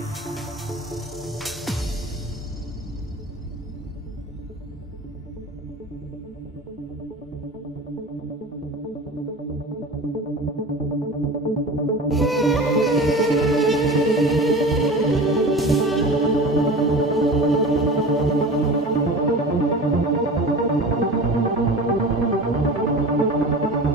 Música